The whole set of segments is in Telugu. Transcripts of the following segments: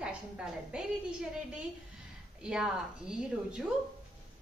Fashion palette baby Reddy yeah ఈ రోజు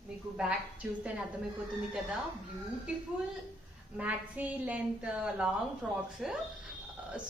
మీకు బ్యాక్ చూస్తేనే అర్థమైపోతుంది కదా. Beautiful maxi length long frocks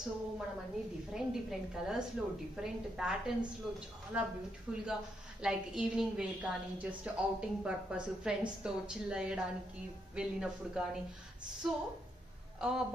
so మనం అన్ని డిఫరెంట్ డిఫరెంట్ కలర్స్లో డిఫరెంట్ ప్యాటర్న్స్లో చాలా బ్యూటిఫుల్గా లైక్ ఈవినింగ్ వేర్ కానీ జస్ట్ అవుటింగ్ పర్పస్ ఫ్రెండ్స్తో చిల్ అయ్యడానికి వెళ్ళినప్పుడు కానీ. సో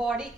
బాడీ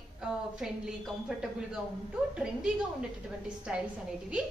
ఫ్రెండ్లీ కంఫర్టబుల్గా ఉంటూ ట్రెండీగా ఉండేటటువంటి స్టైల్స్ అనేటివి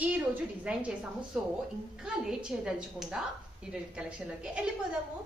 ఈ రోజు డిజైన్ చేసాము. సో ఇంకా లేట్ చేయదలుచకుండా ఈరోజు కలెక్షన్లోకి వెళ్ళిపోదాము.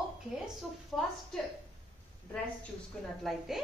ఓకే సో ఫస్ట్ డ్రెస్ చూసుకున్నట్లయితే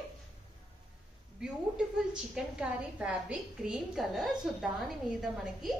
beautiful chikankari fabric cream colour. So దాని మీద మనకి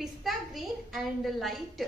pista green and light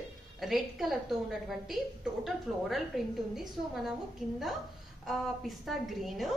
red కలర్తో ఉన్నటువంటి టోటల్ ఫ్లోరల్ ప్రింట్ ఉంది. సో మనము కింద పిస్తా గ్రీన్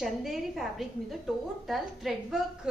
చందేరి ఫ్యాబ్రిక్ మీద టోటల్ థ్రెడ్ వర్క్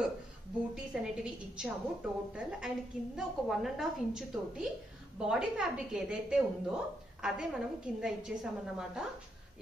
బూటీస్ అనేటివి ఇచ్చాము. టోటల్ అండ్ కింద ఒక వన్ అండ్ హాఫ్ ఇంచు తోటి బాడీ ఫ్యాబ్రిక్ ఏదైతే ఉందో అదే మనం కింద ఇచ్చేసామన్నమాట.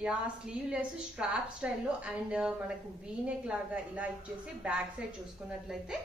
యా స్లీవ్లెస్ స్ట్రాప్ స్టైల్లో అండ్ uh, మనకు వీనెక్ లాగా ఇలా ఇచ్చేసి బ్యాక్ సైడ్ చూసుకున్నట్లయితే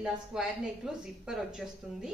ఇలా స్క్వేర్ నెక్లో జిప్పర్ వచ్చేస్తుంది.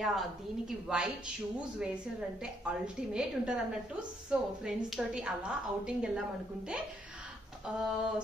యా దీనికి వైట్ షూస్ వేసారంటే అల్టిమేట్ ఉంటుంది అన్నట్టు సో ఫ్రెండ్స్ తోటి అలా అవుటింగ్ వెళ్దాం అనుకుంటే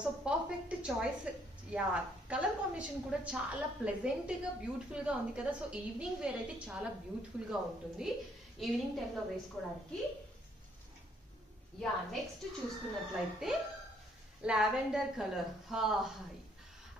so perfect choice yeah colour combination కూడా చాలా ప్లెజెంట్గా బ్యూటిఫుల్గా ఉంది కదా. సో ఈవినింగ్ వేర్ అయితే చాలా బ్యూటిఫుల్గా ఉంటుంది ఈవినింగ్ టైంలో వేసుకోవడానికి. యా నెక్స్ట్ చూసుకున్నట్లయితే లావెండర్ కలర్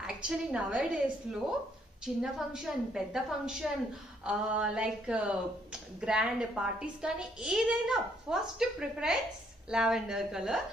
యాక్చువల్లీ నవర్ డేస్లో చిన్న ఫంక్షన్ పెద్ద ఫంక్షన్ లైక్ గ్రాండ్ పార్టీస్ కానీ ఏదైనా first preference lavender colour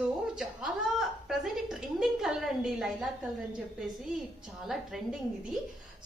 so చాలా ప్రజెంట్ ట్రెండింగ్ కలర్ అండి లైలాక్ కలర్ అని చెప్పేసి చాలా ట్రెండింగ్ ఇది.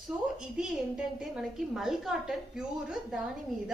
సో ఇది ఏంటంటే మనకి మల్ కాటన్ ప్యూర్ దాని మీద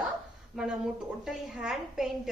మనము టోటలీ హ్యాండ్ పెయింట్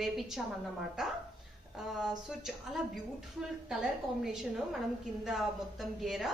వేపించామన్నమాట సో చాలా బ్యూటిఫుల్ కలర్ కాంబినేషన్ మనం కింద మొత్తం గేరా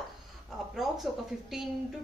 అప్రాక్స్ ఒక ఫిఫ్టీన్ టు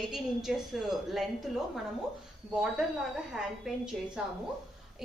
ఎయిటీన్ ఇంచెస్ లెంత్లో మనము బార్డర్ లాగా హ్యాండ్ పెయింట్ చేసాము.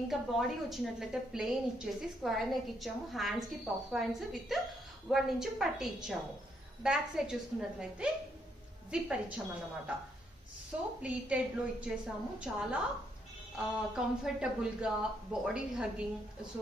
ఇంకా బాడీ వచ్చినట్లయితే ప్లెయిన్ ఇచ్చేసి స్క్వేర్ నెక్ ఇచ్చాము. హ్యాండ్స్కి puff hands with one inch పట్టి ఇచ్చాము. బ్యాక్ సైడ్ చూసుకున్నట్లయితే జిప్పర్ ఇచ్చాము అన్నమాట సో ప్లీటెడ్లో ఇచ్చేసాము. చాలా కంఫర్టబుల్గా బాడీ హగ్గింగ్ సో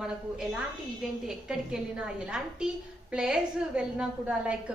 మనకు ఎలాంటి ఈవెంట్ ఎక్కడికి వెళ్ళినా ఎలాంటి ప్లేస్ వెళ్ళినా కూడా లైక్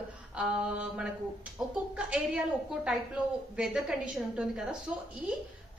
మనకు ఒక్కొక్క ఏరియాలో ఒక్కో టైప్లో వెదర్ కండిషన్ ఉంటుంది కదా. సో ఈ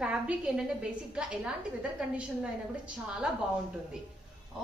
ఫ్యాబ్రిక్ ఏంటంటే బేసిక్గా ఎలాంటి వెదర్ కండిషన్లో అయినా కూడా చాలా బాగుంటుంది.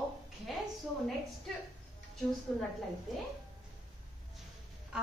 ఓకే సో నెక్స్ట్ చూసుకున్నట్లయితే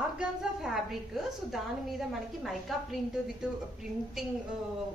ఆర్గాన్జా ఫ్యాబ్రిక్. సో దాని మీద మనకి mica print with printing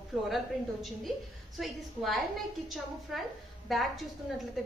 floral print వచ్చింది. సో ఇది స్క్వేర్ నెక్ ఇచ్చాము ఫ్రంట్ బ్యాక్ చూసుకున్నట్లయితే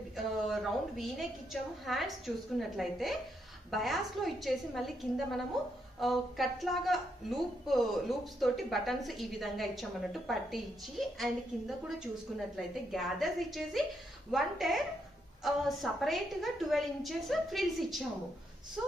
రౌండ్ వీ నెక్ ఇచ్చాము. హ్యాండ్స్ చూసుకున్నట్లయితే బయాస్లో ఇచ్చేసి మళ్ళీ కింద మనము కట్ లాగా లూప్ లూప్స్ తోటి బటన్స్ ఈ విధంగా ఇచ్చామన్నట్టు పట్టి ఇచ్చి అండ్ కింద కూడా చూసుకున్నట్లయితే గ్యాదర్స్ ఇచ్చేసి వన్ టైర్ సపరేట్గా ట్వెల్వ్ ఇంచెస్ ఫ్రిల్స్ ఇచ్చాము. సో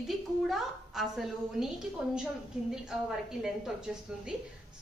ఇది కూడా అసలు నీకి కొంచెం కింది వరకు లెంత్ వచ్చేస్తుంది.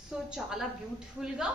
సో చాలా బ్యూటిఫుల్గా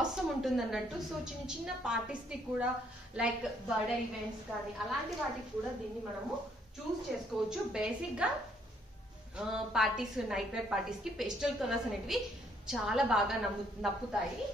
ఆసమ్ ఉంటుంది అన్నట్టు సో చిన్న చిన్న పార్టీస్ కూడా లైక్ బర్త్డే ఈవెంట్స్ కానీ అలాంటి వాటికి కూడా దీన్ని మనము చూస్ చేసుకోవచ్చు. బేసిక్గా పార్టీస్ నైట్ వేర్ పార్టీస్కి పెస్టల్ కలర్స్ అనేటివి చాలా బాగా నమ్ము నప్పుతాయి.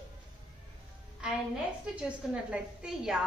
అండ్ నెక్స్ట్ చూసుకున్నట్లయితే యా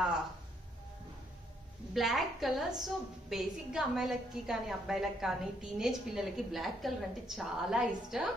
బ్లాక్ కలర్ సో బేసిక్గా అమ్మాయిలకి కానీ అబ్బాయిలకు కానీ టీనేజ్ పిల్లలకి బ్లాక్ కలర్ అంటే చాలా ఇష్టం.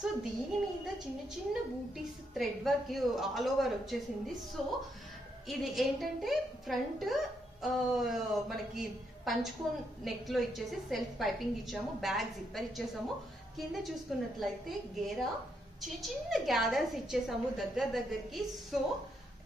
సో దీని మీద చిన్న చిన్న బూటీస్ థ్రెడ్ వర్క్ ఆల్ ఓవర్ వచ్చేసింది. సో ఇది ఏంటంటే ఫ్రంట్ మనకి పంచుకోన్ నెక్లో ఇచ్చేసి సెల్ఫ్ పైపింగ్ ఇచ్చాము బ్యాగ్ జిప్పర్ ఇచ్చేసాము. కింద చూసుకున్నట్లయితే గేరా చిన్న చిన్న గ్యాదర్స్ ఇచ్చేసాము దగ్గర దగ్గరికి. సో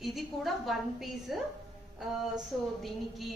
ఇది కూడా వన్ పీస్ సో దీనికి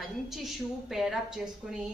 మంచి షూ పేరప్ చేసుకుని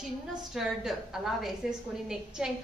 చిన్న స్టర్డ్ అలా వేసేసుకొని నెక్ చైన్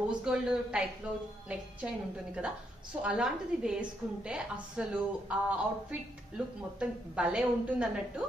రోజ్ గోల్డ్ టైప్లో నెక్ చైన్ ఉంటుంది కదా సో అలాంటిది వేసుకుంటే అస్సలు ఆ అవుట్ఫిట్ లుక్ మొత్తం భలే ఉంటుంది అన్నట్టు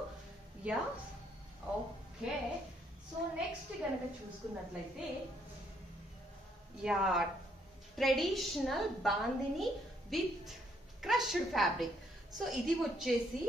యా ఓకే సో నెక్స్ట్ కనుక చూసుకున్నట్లయితే yeah traditional bandhani with crushed fabric so ఇది వచ్చేసి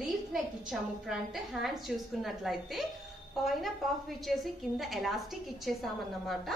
లీఫ్ నెక్ ఇచ్చాము ఫ్రంట్ హ్యాండ్స్ చూసుకున్నట్లయితే పైన పఫ్ ఇచ్చేసి కింద ఎలాస్టిక్ ఇచ్చేసామన్నమాట.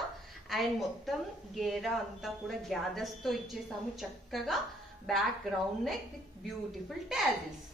అండ్ మొత్తం గేరా అంతా కూడా గ్యాదర్స్తో ఇచ్చేసాము చక్కగా back round neck with beautiful tassels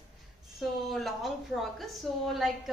so long frock so like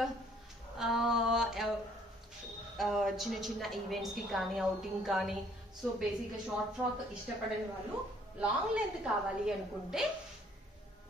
చిన్న చిన్న ఈవెంట్స్కి కానీ అవుటింగ్ కానీ సో బేసిక్గా షార్ట్ ఫ్రాక్ ఇష్టపడని వాళ్ళు లాంగ్ లెంత్ కావాలి అనుకుంటే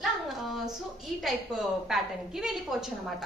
లాంగ్ సో uh, ఈ టైప్ ప్యాటర్న్కి uh, వెళ్ళిపోవచ్చు అనమాట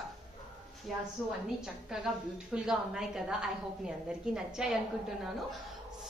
యా సో అన్ని చక్కగా బ్యూటిఫుల్గా ఉన్నాయి కదా. ఐ హోప్ మీ అందరికీ నచ్చాయి అనుకుంటున్నాను.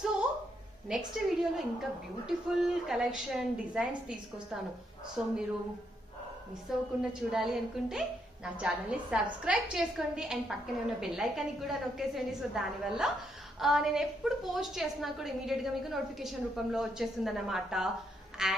సో నెక్స్ట్ వీడియోలో ఇంకా బ్యూటిఫుల్ కలెక్షన్ డిజైన్స్ తీసుకొస్తాను. సో మీరు మిస్ అవ్వకుండా చూడాలి అనుకుంటే నా ఛానల్ని సబ్స్క్రైబ్ చేసుకోండి. అండ్ పక్కనే ఉన్న బెల్లైకాన్ని కూడా నొక్కేసేయండి. సో దానివల్ల నేను ఎప్పుడు పోస్ట్ చేసినా కూడా ఇమీడియట్గా మీకు నోటిఫికేషన్ రూపంలో వచ్చేస్తుంది అన్నమాట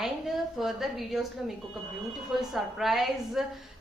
అండ్ ఫర్దర్ వీడియోస్లో మీకు ఒక beautiful surprise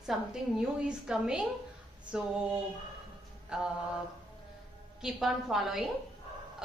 something new is coming so keep on following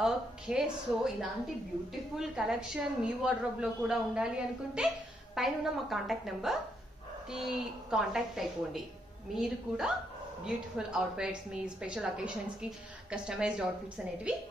okay so ఇలాంటి బ్యూటిఫుల్ కలెక్షన్ మీ వార్డ్రోబ్లో కూడా ఉండాలి అనుకుంటే పైన ఉన్న మా కాంటాక్ట్ నెంబర్కి కాంటాక్ట్ అయిపోండి. మీరు కూడా బ్యూటిఫుల్ అవుట్ఫిట్స్ మీ స్పెషల్ అకేషన్స్కి కస్టమైజ్డ్ అవుట్ఫిట్స్ అనేటివి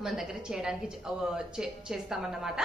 మన దగ్గర చేయడానికి చే- uh, చేస్తామన్నమాట.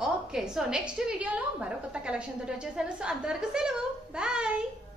ఓకే సో నెక్స్ట్ వీడియోలో మరో కొత్త కలెక్షన్ తోటి వచ్చేసాను. సో అంతవరకు సెలవు. బాయ్